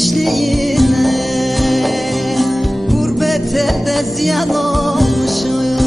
gençliğine Gurbet elde ziyan olmuşum.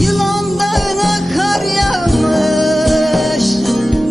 Yılan dağına kar yağmış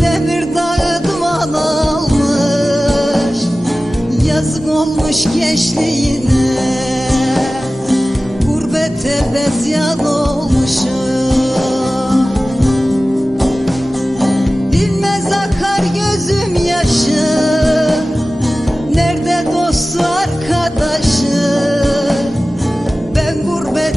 Demir duman almış. Yazık olmuş gençliğine Gurbet elde ziyan olmuşum.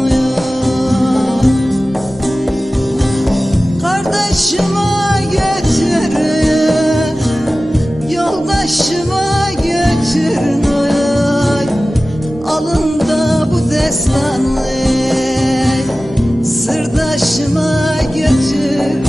Oyun Kardeşime götürün Yoldaşıma götürün oyun Alın da bu destanı Sırdaşıma götürün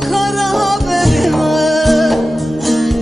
Kara haber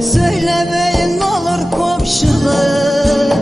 Söylemeyin olur komşular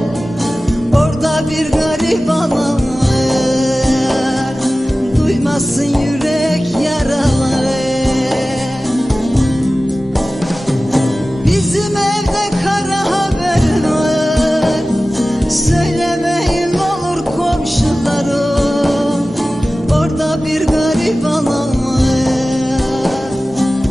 Orada bir garip anam var. Duymasın yürek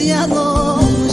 elde ziyan olmuş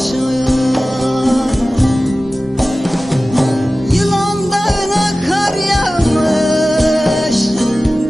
Yılan dağına kar yağmış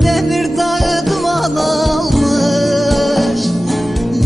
Demir duman almış.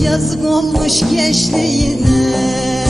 Yazık olmuş gençliğine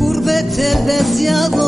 Gurbet ziyan olmuşum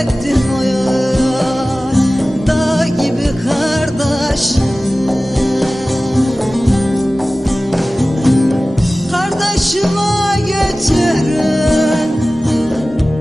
kaybettim oyun Dağ gibi kardeşim Kardeşime götürün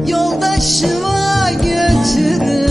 Yoldaşıma götürün.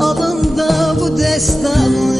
Alın da bu destanı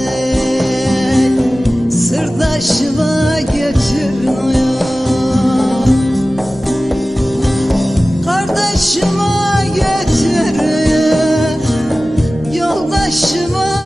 Sırdaşıma götürün oyun Kardeşime